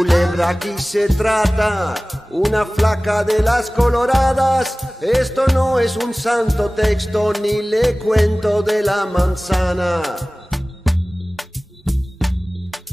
culebra aquí se trata, una flaca de las coloradas. Esto no es un santo texto ni le cuento de la manzana.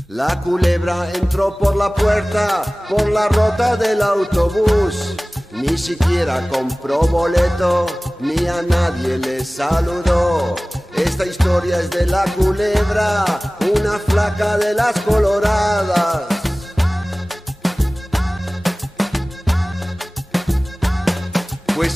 La culebra entró por la puerta, por la rota del autobús. Ni siquiera compró boleto, ni a nadie le saludó. Esta historia es de la culebra, una flaca de las coloradas.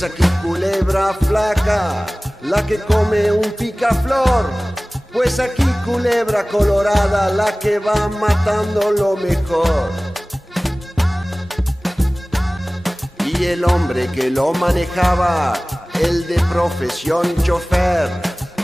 Aquí culebra flaca, la que come un picaflor. Pues aquí culebra colorada, la que va matando lo mejor. Y el hombre que lo manejaba, el de profesión chofer,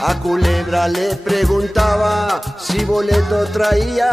a culebra le preguntaba si boleto traía,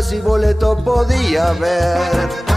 si boleto podía ver.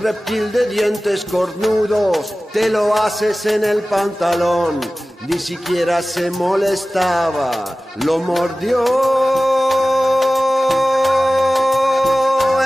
Reptil de dientes cornudos te lo haces en el pantalón. Ni siquiera se molestaba, lo mordió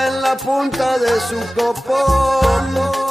en la punta de su copón.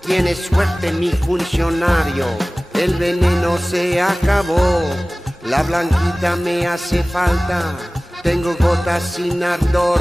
Tiene suerte mi funcionario, el veneno se acabó, la blanquita me hace falta tengo gotas sin ardor.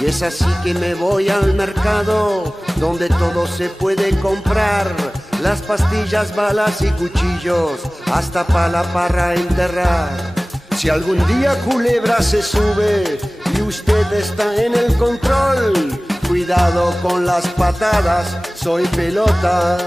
Y es así que me voy al mercado, donde todo se puede comprar. Las pastillas, balas y cuchillos, hasta pala para enterrar. Si algún día culebra se sube y usted está en el control, cuidado con las patadas, soy pelota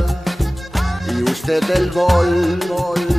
y usted el gol. gol.